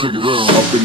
Up in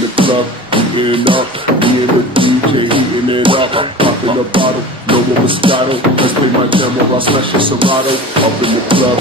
the club, eating up. Me and the DJ heating it up. Popping the bottle, no more Moscato. Let's play my jam while I smash a Serato. Up in the club,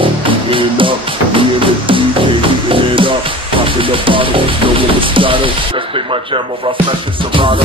eating up. Me and the DJ heating it up. Popping the bottle, no more Moscato. Let's play my jam while I smash a Serato.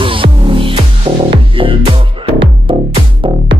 Eating up.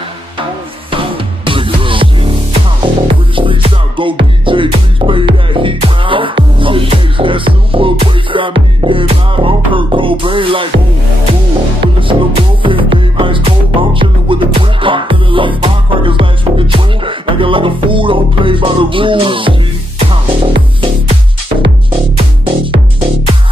like firecrackers, last with control. Acting like a fool, don't play by the rules.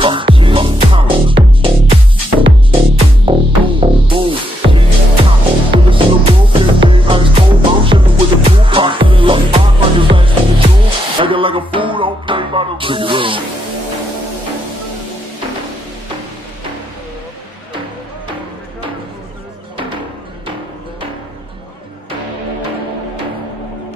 Fuck, fuck, fuck.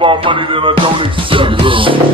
Involve money that I don't accept.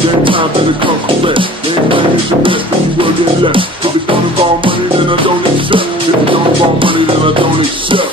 Then time that it come correct. Then time is the best, then you will get less. If it don't involve money, then I don't accept. If it don't involve money, then I don't accept.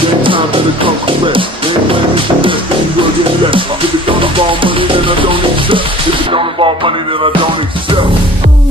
Then time that it come correct. Then time is the best, then you will get less. If it don't involve money, then I don't accept. If it don't involve money, then I don't accept.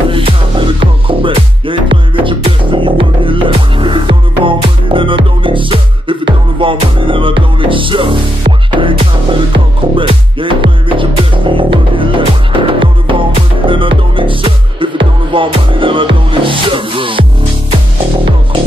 Then time that it come correct. You ain't playing at your best, then you will get less. If it don't involve money, then I don't accept. If it don't involve money, then I don't accept.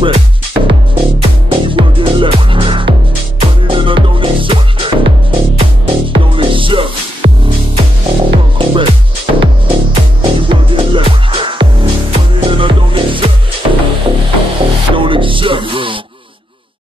Express.